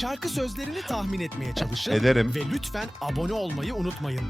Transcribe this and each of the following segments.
Şarkı sözlerini tahmin etmeye çalışın. Ederim. Ve lütfen abone olmayı unutmayın.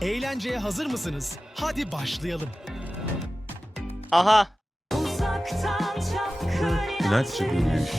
Eğlenceye hazır mısınız? Hadi başlayalım. Aha. İnatçı gülüş.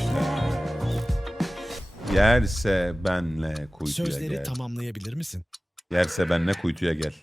Yerse benle kuytuya Sözleri gel. tamamlayabilir misin? Yerse benle kuytuya gel.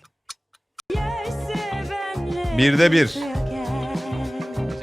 yerse benle Birde bir.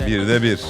Birde bir.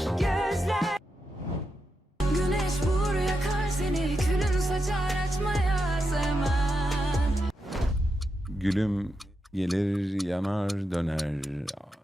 Gülüm gelir yanar döner.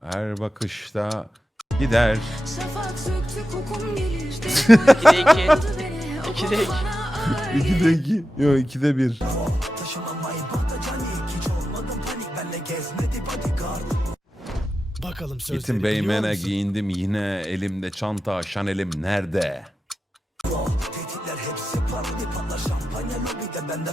Her bakışta gider. Şafak söktü kokum gelir İkide iki. İkide iki. İkide iki. Yok ikide bir. Bakalım sözleri Gittim Beymen'e giyindim yine elimde çanta Chanel'im nerede?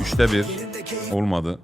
Üçte bir. Olmadı.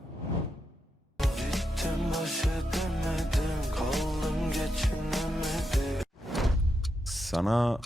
Sana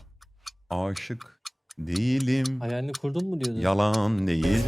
aşık değilim. Hayalini kurdun mu diyordu. Yalan değil.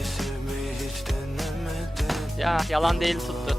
Ya yalan değil tuttu.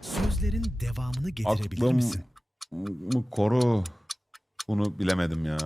Sözlerin devamını getirebilir Aklım misin? mı koru. Bunu bilemedim ya.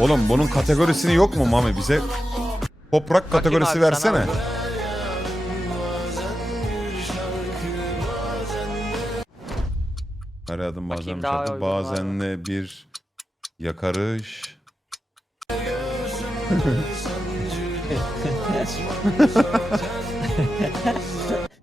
Oğlum bunun kategorisini yok mu Mami bize? Pop rock kategorisi abi, versene. Her adım bazen bir şarkı, bazen de bir yakarış.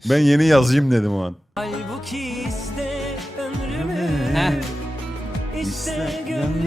ben yeni yazayım dedim o an.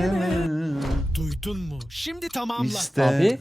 gönlümü Duydun mu? Şimdi tamamla. İste. Abi.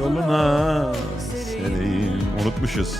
Yoluna sereyim. Unutmuşuz.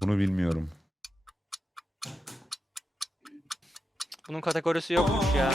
Bunu bilmiyorum. Bunun kategorisi yokmuş ya.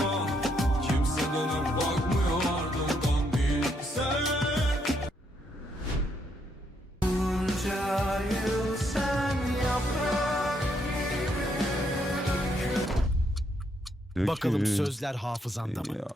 Bakalım sözler hafızanda mı? Ya,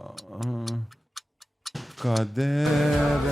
kadere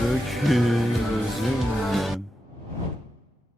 dökül gözümden.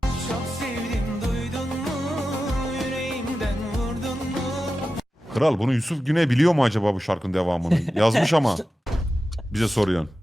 Çok sevdim duydun mu yüreğimden vurdun mu Kral bunu Yusuf Güney biliyor mu acaba bu şarkının devamını? Yazmış ama bize soruyorsun.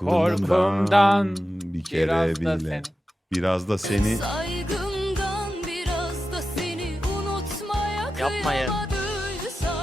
Sözler Korkumdan bir kere Biraz da bile. sen. Biraz da seni Saygımdan biraz da seni unutmaya Yapmayın. kıyamadıysa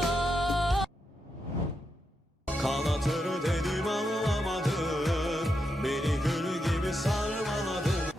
Kanatır dedim anlamadın Beni gül gibi sarmaladın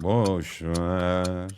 boş ver.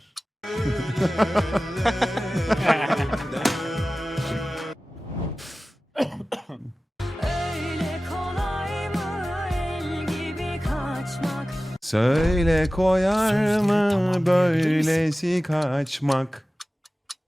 Söyle koyar mı böylesi kaçmak?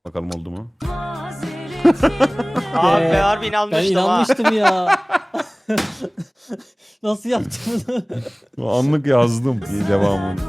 Bakalım oldu mu? Abi Be, harbi Ben inanmıştım ha. inanmıştım ya. Nasıl yaptın bunu? Anlık yazdım devamını.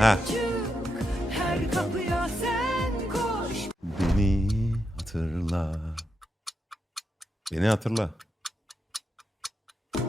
Ha. çık Her kapıya sen koş Beni hatırla. Beni hatırla.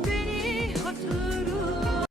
Beni hatırla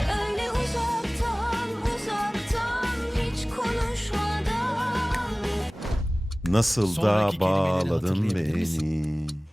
Öyle uzaktan uzaktan Hiç konuşmadan Nasıl Sonraki da kelimeleri bağladın hatırlayabilir beni. misin?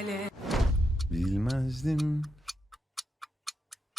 Hale. Bilmezdim.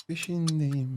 Peşindeyim.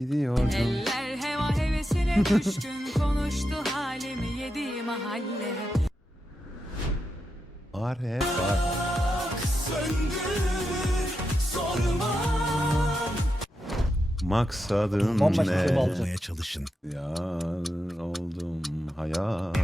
Gidiyordum. Eller heva hevesine düşkün konuştu halimi yedi mahalle Var hep var. Maksadın Bambaşka bir şey ne? alacak. Olmaya çalışın. Yar oldum hayat.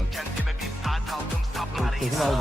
Şey Kabul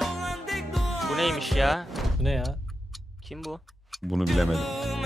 olan tek dua Bu neymiş ya? Bu ne ya? Kim bu? Bunu bilemedim.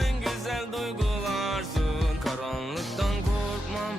En güzel duygularsın Karanlıktan korkmam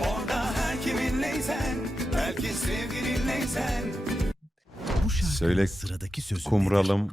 Orada her kiminleysen Belki sevgilinleysen Bu şarkının Söyle, sıradaki sözü nedir? Kumralım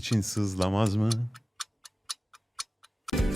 için sızlamaz mı?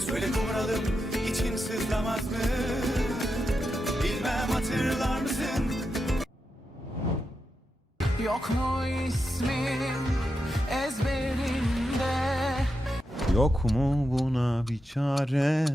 Söyle kumralım için sızlamaz mı? Bilmem hatırlar mısın? Yok mu ismim ezberinde? Yok mu buna bir çare?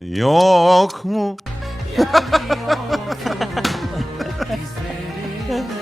Yok mu? Ne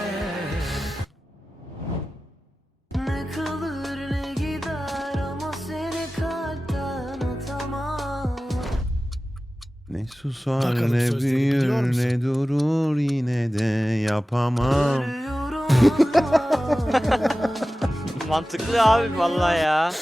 susar Bakalım ne sözleri biliyor büyür musun? ne durur yine de yapamam. Mantıklı abi vallahi ya.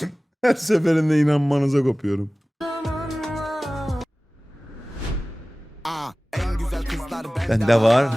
Her seferinde inanmanıza kopuyorum. zamanla Bende var. Aa,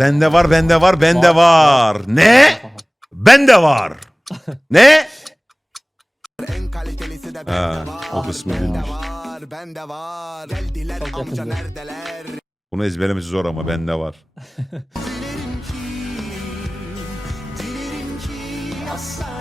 Bende var, bende var, bende var. Ne? Bende var. Ne? Ha, o kısmı bilmiş. Çok yakındı. Bunu ezberlemesi zor ama bende var.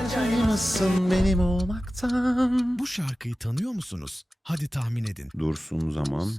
Saymasın benim olmaktan. Bu şarkıyı tanıyor musunuz? Hadi tahmin edin. Dursun zaman.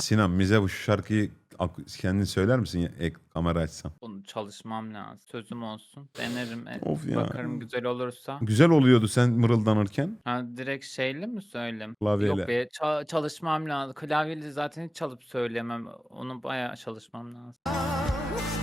Sinan bize bu şarkıyı ak- kendin söyler misin? ya? Ek kamera açsam. Bunu çalışmam lazım. Sözüm olsun. Denerim. e, Of ya. Bakarım güzel olursa. Güzel oluyordu sen mırıldanırken. Ha, direkt şeyle mi söyleyeyim? Klavyeyle. Yok be ça- çalışmam lazım. Klavyeli zaten hiç çalıp söyleyemem. Onu bayağı çalışmam lazım.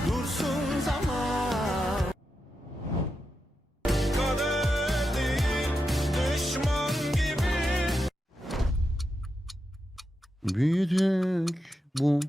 Dursun zaman Kader değil düşman gibi Büyüdük bu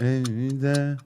evde.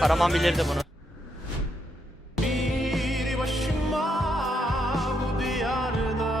Karaman bilirdi bunu. bir başıma bu diyarda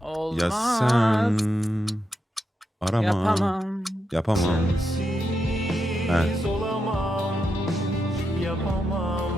Olmaz. Ya sen arama. Yapamam. Yapamam. Olamam Yapamam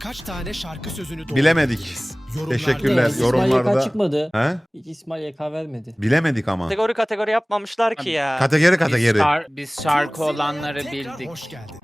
Kaç tane şarkı sözünü doğru Bilemedik. bildiniz? Yorumlarda Teşekkürler. Yazın. İsmail yorumlarda- YK çıkmadı. He? Hiç İsmail YK vermedi. Bilemedik ama. Kategori kategori yapmamışlar ki ya. Kategori Biz, kategori. şar- biz şarkı olanları bildik. hoş geldin.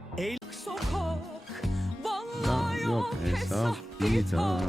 Yok hesap kitap.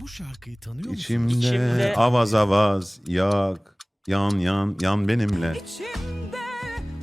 bu şarkıyı tanıyor musunuz? İçimde, İçimde- avaz avaz yak. Yan yan yan benimle. İçimde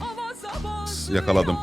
avaz avaz Yakaladım.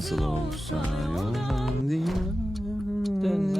Nasıl olsa yalan değil.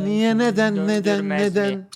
Niye neden neden Döndürmez mi? neden?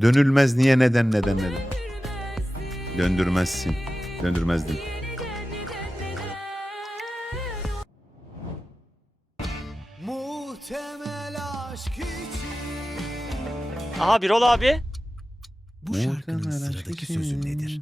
Dönülmez niye neden neden neden? Döndürmezsin. Döndürmezdin. Muhtemel aşk için Aha Birol abi. Bu şarkının sıradaki sözü nedir?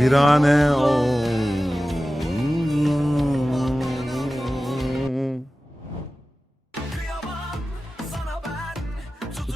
Virane o.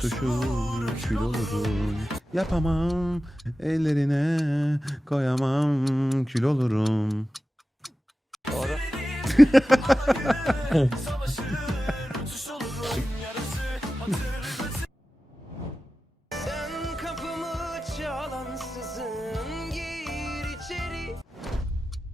Tutuşur kül olurum. Yapamam ellerine koyamam kül olurum.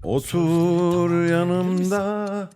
Otur yanımda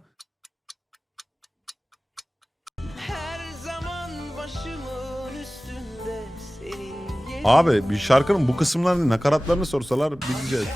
Abi bir şarkının bu kısımlarını nakaratlarını sorsalar bileceğiz.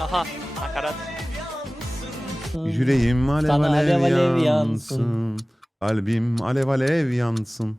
Aha. Nakarat. Yüreğim alev Sana alev, alev alev yansın. Kalbim alev alev yansın.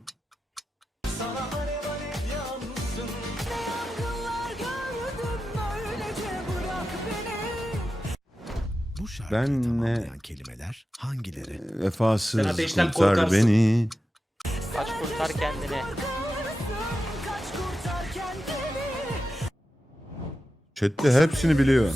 Yangınlar gördüm öylece bırak beni Bu şarkıyı Ben ne- tamamlayan kelimeler hangileri? Vefasız Sen ateşten kurtar korkarsın. beni. Kaç kurtar kendini. Chat'te hepsini biliyor.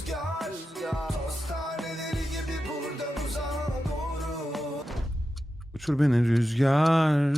Uçur beni rüzgar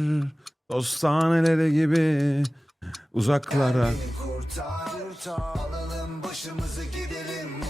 Dostaneleri gibi Uzaklara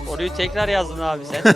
Orayı tekrar yazdın abi sen.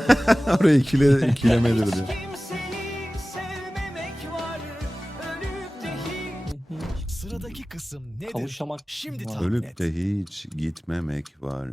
Oraya ikile, ikilemedir diyor. Kimseyi sevmemek var Ölüp de hiç Sıradaki kısım nedir? Kavuşamak Şimdi var. tahmin Ölüp de hiç gitmemek var.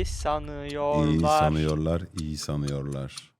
İyi sanıyorlar. İyi sanıyorlar, iyi sanıyorlar.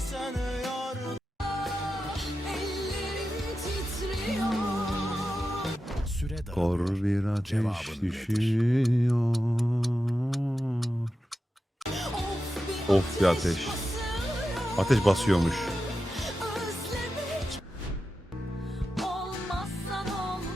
sanıyor Ellerim titriyor Süre daralıyor. Kor bir ateş düşüyor. Of bir ateş. Ateş basıyormuş.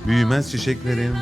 Büyümez çiçeklerim.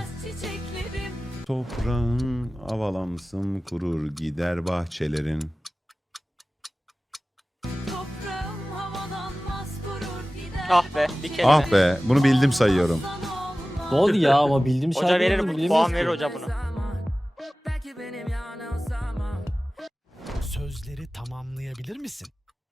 Toprağın avalansın kurur gider bahçelerin. Toprağım havalanmaz kurur gider Ah be bir kelime. Ah be bunu bildim sayıyorum. Ne oldu ya ama bildiğim şarkı Hoca verir bu puan verir hoca bunu. Sözleri tamamlayabilir misin?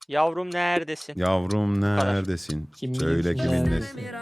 Yavrum neredesin? Yavrum neredesin? Kim Söyle kim kimin neredesin? nesin?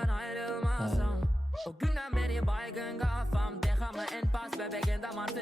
Ha.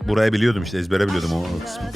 Burayı biliyordum işte ezbere biliyordum o kısmı.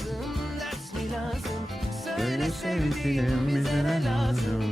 Söyle sevgilim bize ne lazım?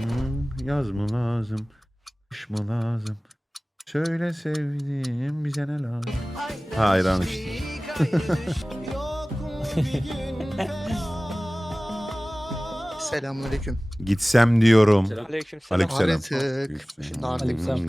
Yaz mı lazım? Kış mı lazım? Söyle sevdiğim bize ne lazım? Ha hayran işte. Selamünaleyküm. Gitsem diyorum. Aleykümselam. Aleykümselam. Artık. Şimdi artık Aleykümselam.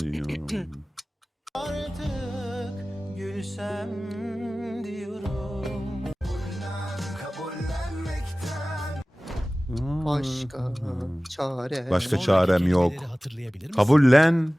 Gülsem diyorum başka çare. Başka çarem yok. Kabullen.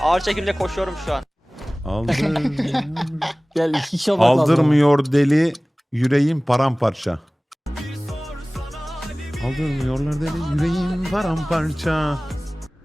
Ağır çekimde koşuyorum şu an. Aldır, Gel iki aldırmıyor deli yüreğim paramparça. Aldırmıyorlar deli yüreğim paramparça.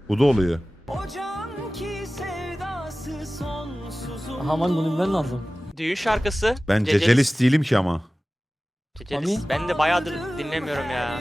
Bu da oluyor. O can ki sevdası sonsuzum Aman bunu bilmen lazım. Düğün şarkısı. Ben cecelis değilim ki ama. Cecelis. Ben de bayağıdır dinlemiyorum ya.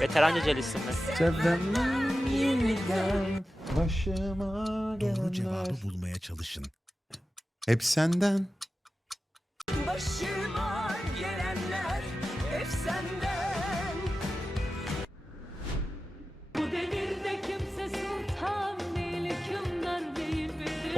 Veteran cecelistim ben. Başıma Doğru cevabı bulmaya çalışın. Hep senden. Başıma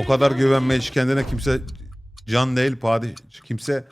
O kadar güvenme hiç kendine kimse can değil, padişah kimse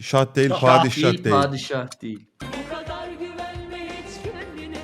şah değil, padişah değil. Padişah değil. Bu kadar güvenme hiç kendine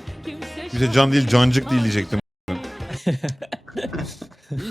kimse can değil, cancık değil diyecektim.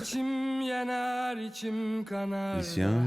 İçim yanar içim kanar İsyan.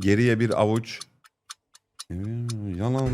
Geriye bir avuç. Yalan.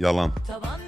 Yalan. Tavan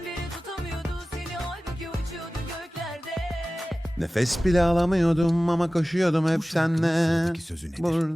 Nefes bile alamıyordum ama koşuyordum hep senle. sözü nedir? Bur.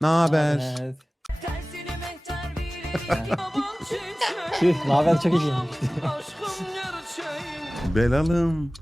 Ne haber? Evet. Tersine mehter biri babam çiçeği Tüh, naber çok iyi. Aşkım gerçeğim Belalım.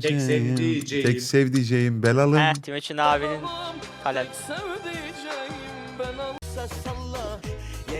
Tek sevdiceğim. Tek sevdiceğim belalım. Heh Timuçin abinin kalem.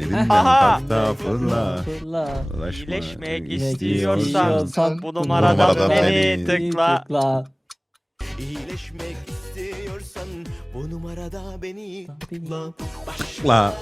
Elimden Aha! tahta fırla. İyileşmek İstiyorsan istiyorsan bu numaradan numaradan beni beni tıkla. Tıkla. İyileşmek istiyorsan bu numarada beni La.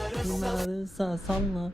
Sa sanla.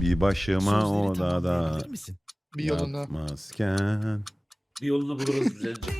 Bir başıma Sözleri odada tamamlayabilir misin? Bir yolunu. yatmazken. Bir yolunu buluruz güzelce.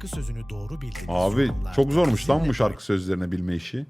Şarkı sözünü doğru bildiğiniz Abi çok zormuş lan bu şarkı sözlerine bilme işi.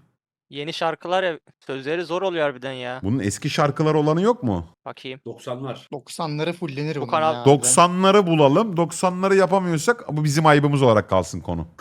Yeni şarkılar ya sözleri zor oluyor harbiden ya. Bunun eski şarkılar olanı yok mu? Bakayım. 90'lar. 90'ları fullenir Bu bunun kanal ya. 90'ları bulalım. 90'ları yapamıyorsak bu bizim ayıbımız olarak kalsın konu.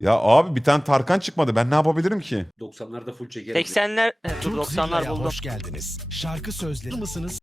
Ya abi bir tane Tarkan çıkmadı. Ben ne yapabilirim ki? 90'larda full çekerim. 80'ler, eh, dur Türk 90'lar Zilla'ya buldum. hoş geldiniz. Şarkı sözleri mısınız?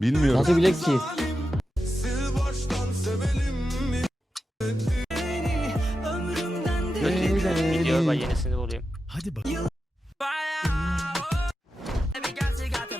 Bilmiyorum. Nasıl bilek ki? Video ben yenisini bulayım. Hadi bakalım.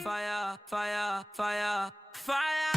Fire, fire, fire, fire.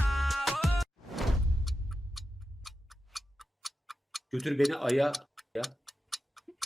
Götür beni aya.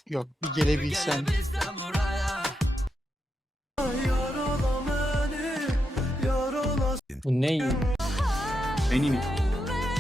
Yok bir gelebilsen. Bu ne? Benim.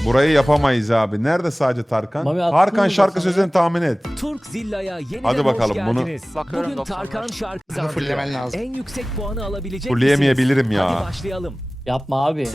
Burayı yapamayız abi. Nerede sadece Tarkan? Mami attın Tarkan mı şarkı sana? sözlerini tahmin et. Turk Zilla'ya yeniden Hadi hoş bakalım, bunu- geldiniz. Bakıyorum Bugün 90'lar. Tarkan şarkısı Bunu hazırlıyor. fullemen lazım. En yüksek puanı alabilecek Fulleyemeyebilirim misiniz? ya. Hadi başlayalım. Yapma abi.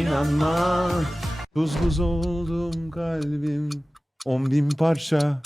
inanma. Tuz buz oldum kalbim. On bin parça.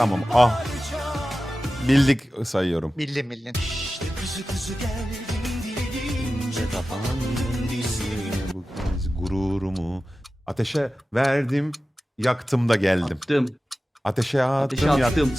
Tamam ah. Bildik sayıyorum. Bildin bildin. Bu kez gururumu ateşe verdim, yaktım da geldim. Attım. Ateşe attım, Ateşe yaktım. attım.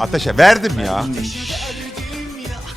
Ateşe verdim ya.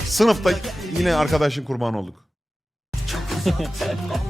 Sınıfta yine arkadaşın kurban olduk.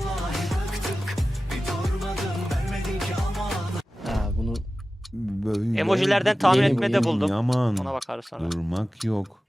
Böyle Emojilerden tahmin Yeni- etmede buldum. Yaman. Ona bakarız sonra. Durmak yok.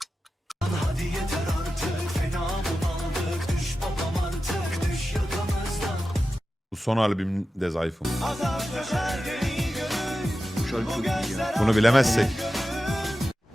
Bu son albümde zayıfım. Bu şarkı çok iyi ya. Bunu bilemezsek.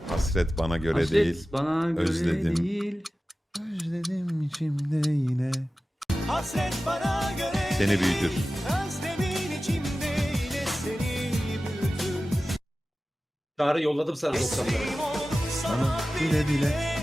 Hasret bana göre Hasret değil. Bana göre özledim. değil. Özledim içimde yine. Seni büyütür. Çağrı yolladım sana 90'lara. Sana bile bile.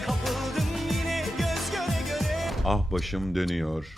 Ah başım dönüyor.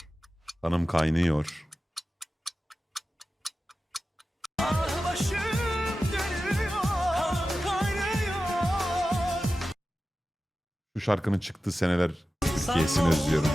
Kanım kaynıyor. Şu şarkının çıktığı seneler Türkiye'sini özlüyorum.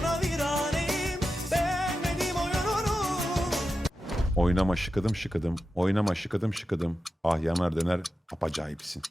Oynama şıkıdım şıkıdım, oynama şıkıdım şıkıdım. Ah yanar döner, apacayipsin.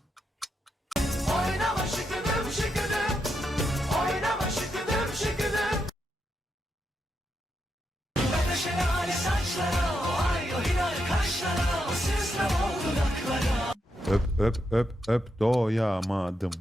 Öp öp öp öp doyamadım.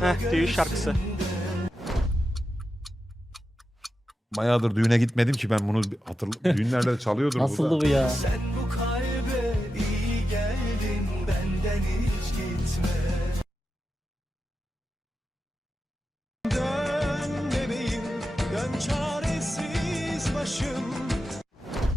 Heh, düğün şarkısı. Bayağıdır düğüne gitmedim ki ben bunu hatırlı düğünlerde çalıyordur bu da. nasıldı bu ya?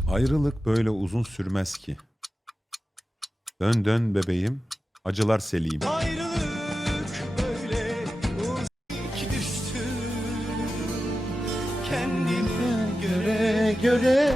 Ayrılık böyle uzun sürmez ki. Dön dön bebeğim, acılar seliyim. göre göre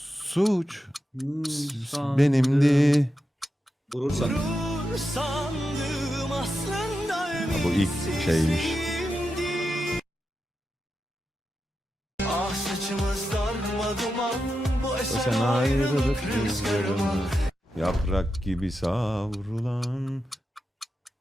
suç Hmm, benimdi. Vurursan. Bu ilk şeymiş. O sen ayrılık rüzgarını Yaprak gibi savrulan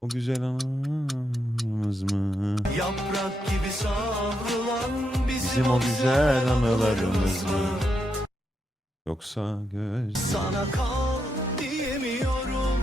O güzel anımız mı? Yaprak gibi savrulan Bizim o güzel anılarımız mı? Yoksa göz Sana kal diyemiyorum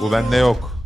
Bu bende yok.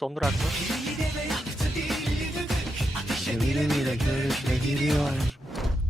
Son durak mı?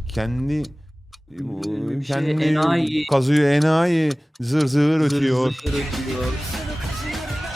Kendi şey, kendi enayi. kazıyor enayi zır zır ötüyor. Zır zır ötüyor.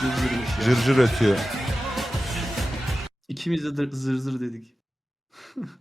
Cır ya. Cır cır ötüyor. İkimiz de dır- zır zır dedik.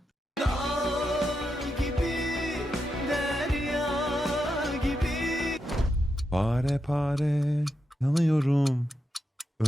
Pare pare yanıyorum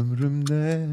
ömrümde.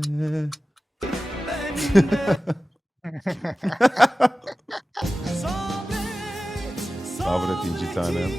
Sabret inci tanem.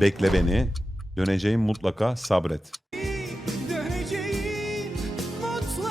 Bekle beni. Döneceğim mutlaka sabret.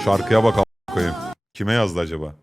Şarkıya bak a- koyayım. Kime yazdı acaba?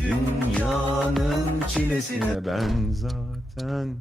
Dünyanın çilesine ben zaten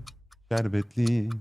şerbetliyim.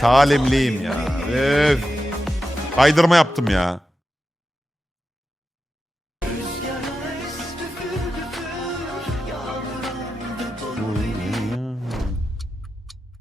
Talimliyim ya. Öf. Kaydırma yaptım ya.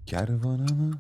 Kervanını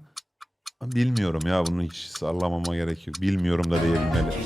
bilmiyorum ya bunu hiç sallamama gerek yok. Bilmiyorum da diyebilmeli.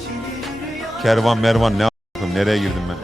Kervan mervan ne a**ım nereye girdim ben?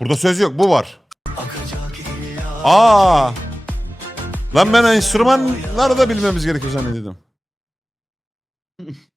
Burada söz yok bu var. Aa! Lan ben enstrümanları da bilmemiz gerekiyor zannediyordum.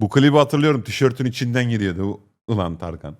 Bu klibi hatırlıyorum. Tişörtün içinden giriyordu. Ulan Tarkan.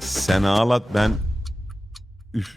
Sen ağlat ben... Üf.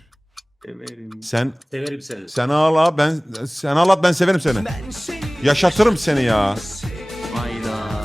Severim. Sen Severim seni. sen ağla ben sen ağlat ben severim seni. Yaşatırım seni ya. Hayda.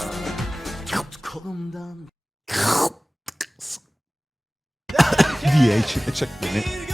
diye içine çek beni.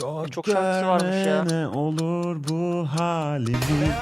Çok, Çok şarkısı varmış ya. Ne olur bu halimi.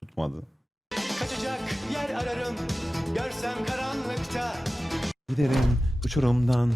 Tutmadı. Giderim uçurumdan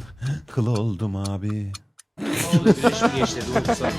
kıl oldum abi. Oldu? Güneş mi geçti? Unutsam.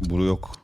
Bu yok.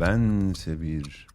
Bense bir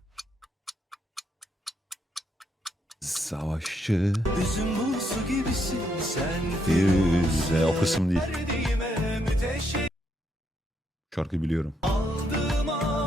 savaşçı Firuze o kısım değil. Şarkı biliyorum.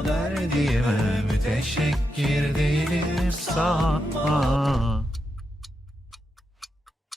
Verdiğime müteşekkir değilim sana.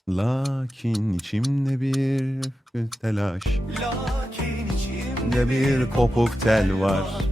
Lakin içimde bir telaş. İçimde bir kopuk tel var.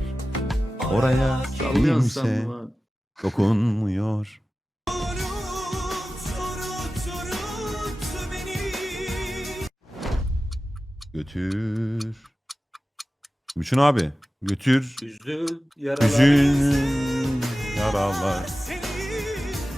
Oraya Sallıyorsun kimse sen bu. dokunmuyor. Götür. Bütün abi. Götür. Üzdü yaralar.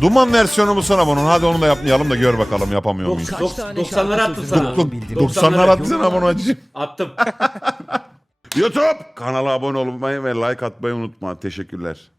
Duman versiyonu mu sana bunun? Hadi onu da yapmayalım da gör bakalım yapamıyor muyuz? Kaç Dok- tane 90'lara şarkı attım sözü sana. 90'lar attı sana bunu acı. Attım. YouTube kanala abone olmayı ve like atmayı unutma. Teşekkürler.